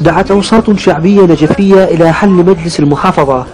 دعت أوساط شعبية نجفية إلى حل مجلس المحافظة.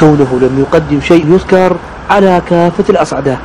كونه لم يقدم شيء يذكر على كافة الأصعدة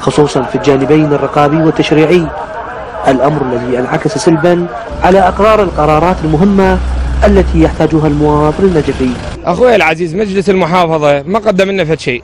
خصوصا في الجانبين الرقابي والتشريعي. الأمر الذي انعكس سلبا على أقرار القرارات المهمة التي يحتاجها المواطن النجفي. أخوي العزيز مجلس المحافظة ما قدم لنا فد شيء.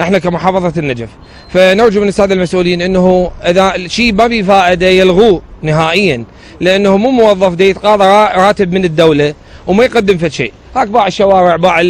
إحنا كمحافظة النجف. فنرجو من السادة المسؤولين إنه إذا شيء ما به فائدة يلغوه نهائيا لأنه مو موظف دي يتقاضى راتب من الدولة وما يقدم فد شيء. هاك باع الشوارع باع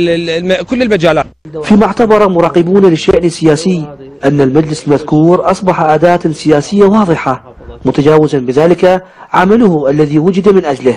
كل المجالات. فيما اعتبر مراقبون للشأن السياسي أن المجلس المذكور أصبح أداة سياسية واضحة متجاوزا بذلك عمله الذي وجد من أجله.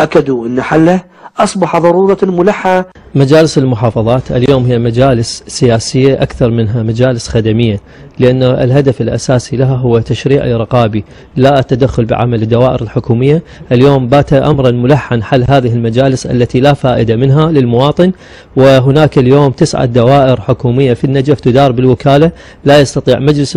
أكدوا أن حله أصبح ضرورة ملحة. مجالس المحافظات اليوم هي مجالس سياسية أكثر منها مجالس خدمية لأن الهدف الأساسي لها هو تشريع رقابي لا التدخل بعمل الدوائر الحكومية. اليوم بات أمرا ملحا حل هذه المجالس التي لا فائدة منها للمواطن وهناك اليوم تسعة دوائر حكومية في النجف تدار بالوكالة. لا يستطيع مجلس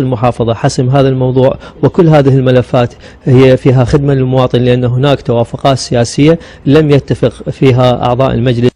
المحافظة حسم هذا الموضوع وكل هذه الملفات هي فيها خدمة للمواطن لأن هناك توافقات سياسية لم يتفق فيها أعضاء المجلس.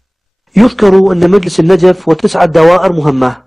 يذكر أن مجلس النجف وتسعة دوائر مهمة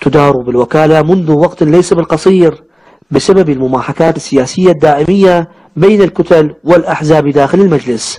تدار بالوكالة منذ وقت ليس بالقصير بسبب المماحكات السياسية الدائمية بين الكتل والأحزاب داخل المجلس.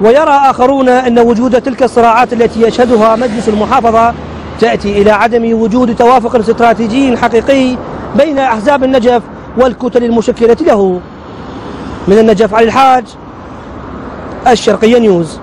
ويرى آخرون أن وجود تلك الصراعات التي يشهدها مجلس المحافظة تأتي إلى عدم وجود توافق استراتيجي حقيقي بين أحزاب النجف والكتل المشكلة له. من النجف علي الحاج الشرقية نيوز.